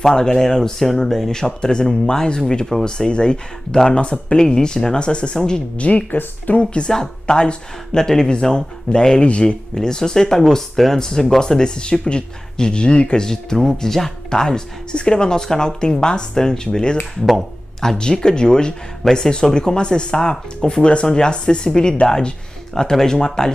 Fala galera, Luciano da N-Shop trazendo mais um vídeo para vocês aí da nossa playlist, da nossa sessão de dicas, truques e atalhos da televisão da LG, beleza? Se você tá gostando, se você gosta desse tipo de, de dicas, de truques, de atalhos, se inscreva no nosso canal que tem bastante, beleza? Bom, a dica de hoje vai ser sobre como acessar a configuração de acessibilidade através de um atalho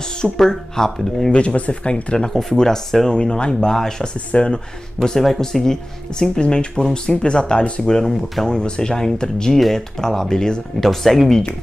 super rápido. Em vez de você ficar entrando na configuração, indo lá embaixo, acessando, você vai conseguir simplesmente por um simples atalho segurando um botão e você já entra direto para lá, beleza? Então segue o vídeo.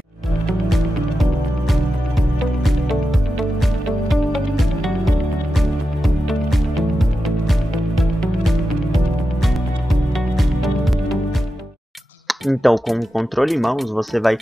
Então, com o controle em mãos, você vai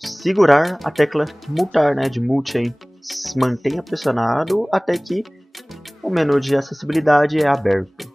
segurar a tecla mutar, né, de mute aí. Mantenha pressionado até que o menu de acessibilidade é aberto.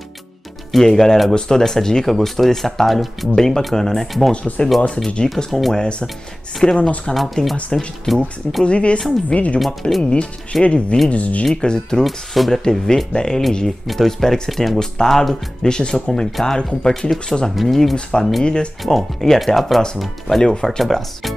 E aí galera, gostou dessa dica? Gostou desse atalho? Bem bacana, né? Bom, se você gosta de dicas como essa, se inscreva no nosso canal tem bastante truques. Inclusive esse é um vídeo de uma playlist cheia de vídeos, dicas e truques sobre a TV da LG. Então espero que você tenha gostado, deixe seu comentário, compartilhe com seus amigos, famílias. Bom, e até a próxima. Valeu, forte abraço.